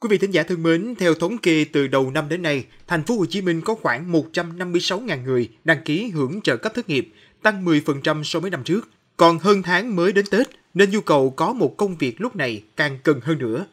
Quý vị thính giả thân mến, theo thống kê từ đầu năm đến nay, thành phố Hồ Chí Minh có khoảng 156.000 người đăng ký hưởng trợ cấp thất nghiệp, tăng 10% so với năm trước. Còn hơn tháng mới đến Tết, nên nhu cầu có một công việc lúc này càng cần hơn nữa.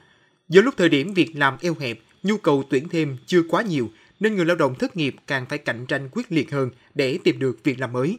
Do lúc thời điểm việc làm eo hẹp, nhu cầu tuyển thêm chưa quá nhiều, nên người lao động thất nghiệp càng phải cạnh tranh quyết liệt hơn để tìm được việc làm mới.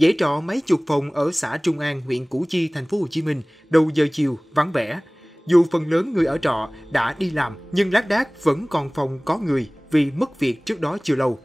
Dãy trọ mấy chục phòng ở xã Trung An, huyện Củ Chi, thành phố Hồ Chí Minh đầu giờ chiều vắng vẻ. Dù phần lớn người ở trọ đã đi làm nhưng lác đác vẫn còn phòng có người vì mất việc trước đó chưa lâu.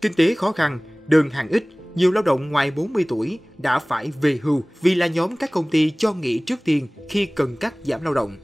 Kinh tế khó khăn, đơn hàng ít, nhiều lao động ngoài 40 tuổi đã phải về hưu vì là nhóm các công ty cho nghỉ trước tiên khi cần cắt giảm lao động.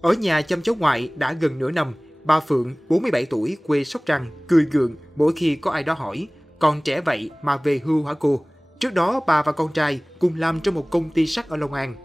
Ở nhà chăm cháu ngoại đã gần nửa năm, bà Phượng, 47 tuổi, quê Sóc Trăng, cười gượng mỗi khi có ai đó hỏi, còn trẻ vậy mà về hưu hả cô? Trước đó, bà và con trai cùng làm trong một công ty sắt ở Long An.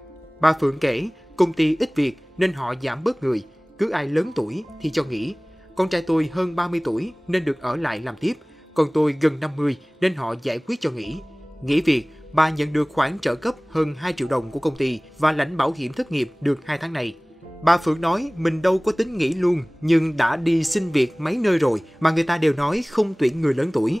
Bà Phượng kể, công ty ít việc nên họ giảm bớt người, cứ ai lớn tuổi thì cho nghỉ. Con trai tôi hơn 30 tuổi nên được ở lại làm tiếp, còn tôi gần 50 nên họ giải quyết cho nghỉ. Nghỉ việc, bà nhận được khoản trợ cấp hơn 2 triệu đồng của công ty và lãnh bảo hiểm thất nghiệp được 2 tháng này. Bà Phượng nói mình đâu có tính nghỉ luôn, nhưng đã đi xin việc mấy nơi rồi mà người ta đều nói không tuyển người lớn tuổi.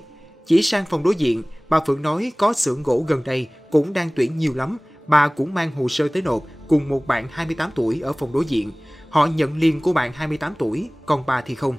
Chỉ sang phòng đối diện, bà Phượng nói có xưởng gỗ gần đây cũng đang tuyển nhiều lắm. Bà cũng mang hồ sơ tới nộp cùng một bạn 28 tuổi ở phòng đối diện. Họ nhận liền của bạn 28 tuổi, còn bà thì không.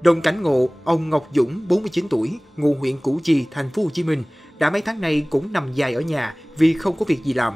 Đồng cảnh ngộ, ông Ngọc Dũng, 49 tuổi, ngụ huyện Củ Chi, thành phố Hồ Chí Minh, đã mấy tháng nay cũng nằm dài ở nhà vì không có việc gì làm.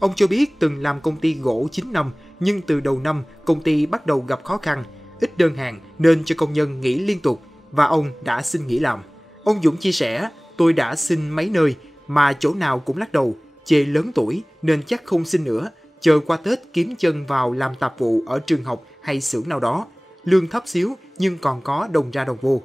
Ông cho biết từng làm công ty gỗ 9 năm, nhưng từ đầu năm công ty bắt đầu gặp khó khăn, ít đơn hàng nên cho công nhân nghỉ liên tục và ông đã xin nghỉ làm. Ông Dũng chia sẻ, tôi đã xin mấy nơi mà chỗ nào cũng lắc đầu, chê lớn tuổi nên chắc không xin nữa, chờ qua Tết kiếm chân vào làm tạp vụ ở trường học hay xưởng nào đó. Lương thấp xíu nhưng còn có đồng ra đồng vô.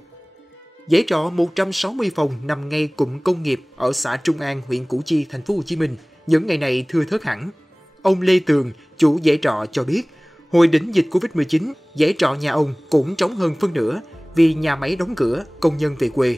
Dãy trọ 160 phòng nằm ngay cụm công nghiệp ở xã Trung An, huyện Củ Chi, thành phố Hồ Chí Minh. Những ngày này thưa thớt hẳn. Ông Lê Tường, chủ dãy trọ cho biết, hồi đỉnh dịch Covid-19, dãy trọ nhà ông cũng trống hơn phân nửa vì nhà máy đóng cửa, công nhân về quê.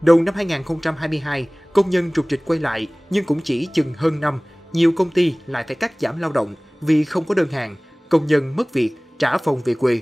Đầu năm 2022, công nhân trục trịch quay lại nhưng cũng chỉ chừng hơn năm, nhiều công ty lại phải cắt giảm lao động vì không có đơn hàng, công nhân mất việc, trả phòng về quê.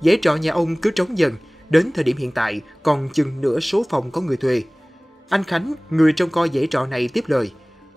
Dãy trọ nhà ông cứ trống dần, đến thời điểm hiện tại còn chừng nửa số phòng có người thuê. Anh Khánh, người trong coi dãy trọ này tiếp lời,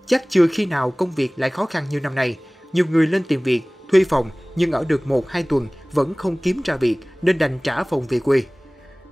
chắc chưa khi nào công việc lại khó khăn như năm nay. Nhiều người lên tìm việc, thuê phòng nhưng ở được 1-2 tuần vẫn không kiếm ra việc nên đành trả phòng về quê.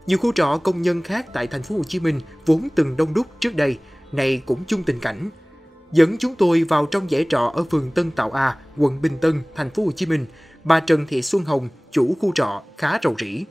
Nhiều khu trọ công nhân khác tại thành phố Hồ Chí Minh vốn từng đông đúc trước đây, này cũng chung tình cảnh. Dẫn chúng tôi vào trong dãy trọ ở phường Tân Tạo A, quận Bình Tân, thành phố Hồ Chí Minh. Bà Trần Thị Xuân Hồng, chủ khu trọ khá rầu rĩ.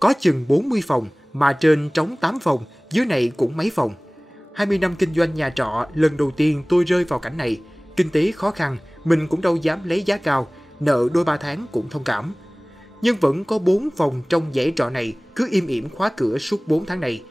Có chừng 40 phòng, mà trên trống 8 phòng, dưới này cũng mấy phòng. 20 năm kinh doanh nhà trọ, lần đầu tiên tôi rơi vào cảnh này. Kinh tế khó khăn, mình cũng đâu dám lấy giá cao, nợ đôi ba tháng cũng thông cảm nhưng vẫn có 4 phòng trong dãy trọ này cứ im ỉm khóa cửa suốt 4 tháng này.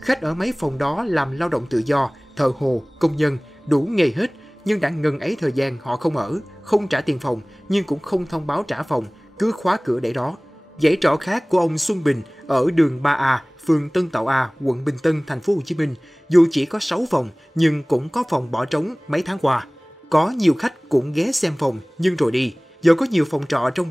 Khách ở mấy phòng đó làm lao động tự do, thợ hồ, công nhân, đủ nghề hết, nhưng đã ngần ấy thời gian họ không ở, không trả tiền phòng, nhưng cũng không thông báo trả phòng, cứ khóa cửa để đó. Dãy trọ khác của ông Xuân Bình ở đường 3A, phường Tân Tạo A, quận Bình Tân, thành phố Hồ Chí Minh, dù chỉ có 6 phòng nhưng cũng có phòng bỏ trống mấy tháng qua. Có nhiều khách cũng ghé xem phòng nhưng rồi đi. Giờ có nhiều phòng trọ trong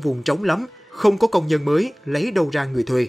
vùng trống lắm, không có công nhân mới, lấy đâu ra người thuê.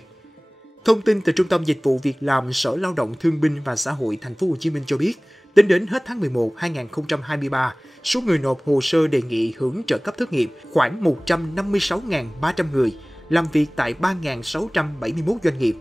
Thông tin từ Trung tâm Dịch vụ Việc làm Sở Lao động Thương binh và Xã hội Thành phố Hồ Chí Minh cho biết, tính đến hết tháng 11 2023, số người nộp hồ sơ đề nghị hưởng trợ cấp thất nghiệp khoảng 156.300 người, làm việc tại 3.671 doanh nghiệp.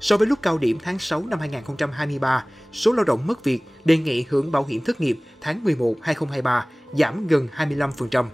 So với lúc cao điểm tháng 6 năm 2023, số lao động mất việc đề nghị hưởng bảo hiểm thất nghiệp tháng 11 2023 giảm gần 25%.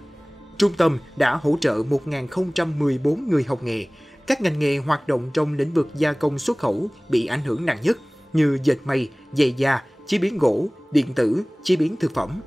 Trung tâm đã hỗ trợ 1.014 người học nghề. Các ngành nghề hoạt động trong lĩnh vực gia công xuất khẩu bị ảnh hưởng nặng nhất như dệt may, giày da, chế biến gỗ, điện tử, chế biến thực phẩm.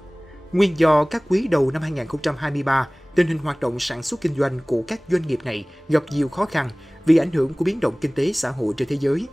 Nguyên do các quý đầu năm 2023, tình hình hoạt động sản xuất kinh doanh của các doanh nghiệp này gặp nhiều khó khăn vì ảnh hưởng của biến động kinh tế xã hội trên thế giới.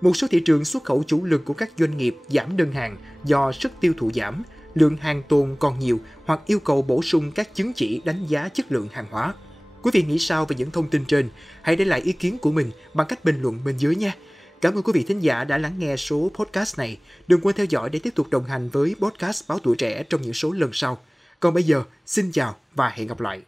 Một số thị trường xuất khẩu chủ lực của các doanh nghiệp giảm đơn hàng do sức tiêu thụ giảm, lượng hàng tồn còn nhiều hoặc yêu cầu bổ sung các chứng chỉ đánh giá chất lượng hàng hóa. Quý vị nghĩ sao về những thông tin trên? Hãy để lại ý kiến của mình bằng cách bình luận bên dưới nha. Cảm ơn quý vị thính giả đã lắng nghe số podcast này. Đừng quên theo dõi để tiếp tục đồng hành với podcast Báo Tuổi Trẻ trong những số lần sau. Còn bây giờ, xin chào và hẹn gặp lại.